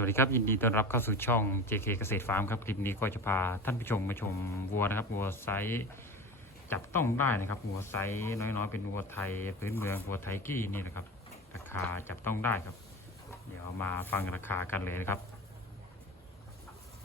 วัสดีครับ ยินดีต้อนรับเข้าสู่ช่อง JK เกษตรฟาร์มครับ คลิปนี้ก็จะพาท่านผู้ชมมาชมวัวนะครับ วัวไซส์จับต้องได้นะครับ วัวไซส์น้อยๆ เป็นวัวไทยพื้นเมืองวัวไทยกี้นี่นะครับ ราคาจับต้องได้ครับ เดี๋ยวมาฟังราคากันเลยนะครับ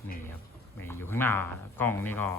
นี่ครับมีอยู่ข้างหน้ากล้องนี่ก็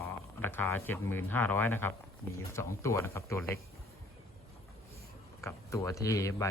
ราคา75,500นะครับ มีอยู่สองตัวนะครับ ตัวเล็ก กับตัวที่ใบ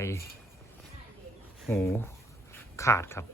หูขาดครับ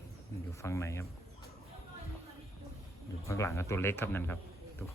อยู่ฝั่งไหนครับ อยู่ข้างหลังกับตัวเล็กครับนั่นครับ ตัว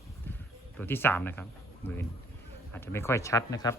ตัวที่สามนะครับหมื่นอาจจะไม่ค่อยชัดนะครับ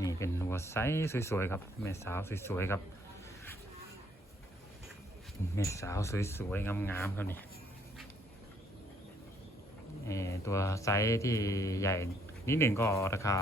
นี่เป็นหัวไซส์สวยๆครับแม่สาวสวยๆครับแม่สาวสวยๆงามๆครับนี่ตัวไซส์ที่ใหญ่นิดหนึ่งก็ราคา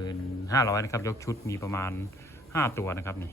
25,500 นะครับ ยกชุดมีประมาณ 5 ตัวนะครับนี่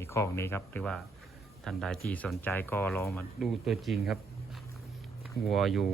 นข้อนี้ครับ หรือว่าท่านใดที่สนใจก็ลองมาดูตัวจริงครับวัวอยู่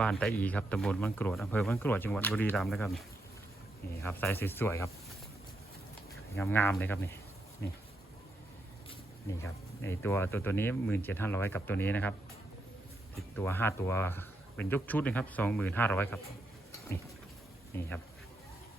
บ้านตะอีครับตำบลบางกรวดอำเภอบางกรวดจังหวัดบุรีรัมย์นะครับนี่ครับไซส์สวยๆครับ งามๆเลยครับนี่นี่นี่ครับไอตัวตัวตัวนี้หมื่นเจ็ดห้าร้อยกับตัวนี้นะครับสิบตัวห้าตัวเป็นยกชุดนะครับสองหมื่นห้าร้อยครับ นี่นี่ครับ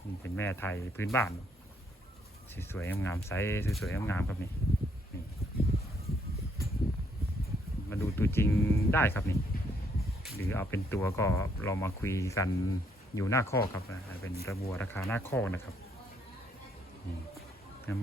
นี่เป็นแม่ไทยพื้นบ้าน สวยๆงามๆไซส์สวยๆงามๆครับนี่นี่มาดูตัวจริงได้ครับนี่ หรือเอาเป็นตัวก็เรามาคุยกันอยู่หน้าข้อครับเป็นระบัวราคาหน้าข้อกนะครับ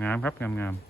งามๆครับงามๆ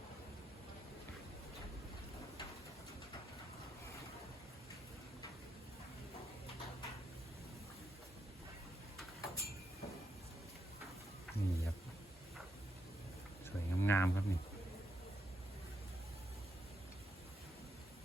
นี่ครับ สวยงามครับนี่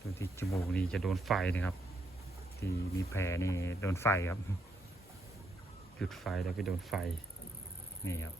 ตัวที่จมูกนี่จะโดนไฟนะครับ ที่มีแผลนี่โดนไฟครับ จุดไฟแล้วไปโดนไฟนี่ครับ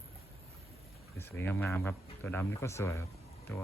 สวยงามๆครับ ตัวดำนี่ก็สวยครับ ตัว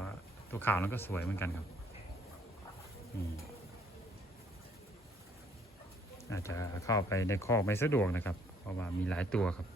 ตัวขาวนั่นก็สวยเหมือนกันครับอืมอาจจะเข้าไปในคอกไม่สะดวกนะครับ เพราะว่ามีหลายตัวครับ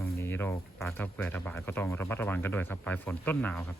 ช่วงนี้โรคปลาเท้าเปื่อยระบาดก็ต้องระมัดระวังกันด้วยครับปลายฝนต้นหนาวครับ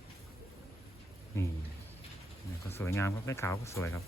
นี่ก็สวยงามครับแม่ขาวก็สวยครับ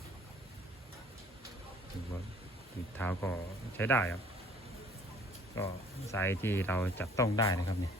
ถือว่าติดเท้าก็ใช้ได้ครับ ก็ไซส์ที่เราจับต้องได้นะครับนี่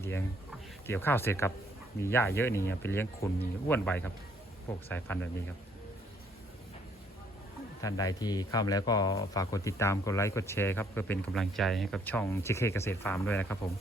เลี้ยงเกี่ยวข้าวเสร็จครับ มีหญ้าเยอะนี่ไปเลี้ยงคุณมีอ้วนใบครับ พวกสายพันธุ์แบบนี้ครับ ท่านใดที่เข้ามาแล้วก็ฝากกดติดตามกดไลค์กดแชร์ครับเพื่อเป็นกำลังใจให้กับช่องชิเคเกษตรฟาร์มด้วยนะครับผม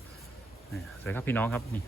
นี่สวยครับพี่น้องครับนี่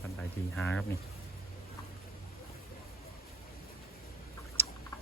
ท่านใดที่หาครับนี่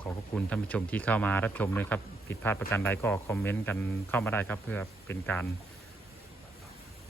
ขอขอบคุณท่านผู้ชมที่เข้ามารับชมเลยครับผิดพลาดประการใดก็คอมเมนต์กันเข้ามาได้ครับ เพื่อเป็นการ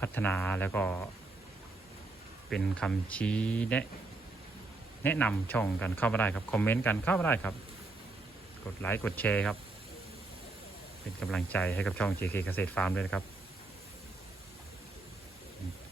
พัฒนาแล้วก็ เป็นคำชี้แนะแนะนำช่องกันเข้ามาได้ครับคอมเมนต์กันเข้ามาได้ครับ กดไลค์กดแชร์ครับ เป็นกำลังใจให้กับช่อง JK เกษตรฟาร์มด้วยนะครับ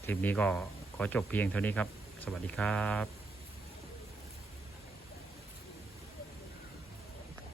คลิปนี้ก็ขอจบเพียงเท่านี้ครับ สวัสดีครับ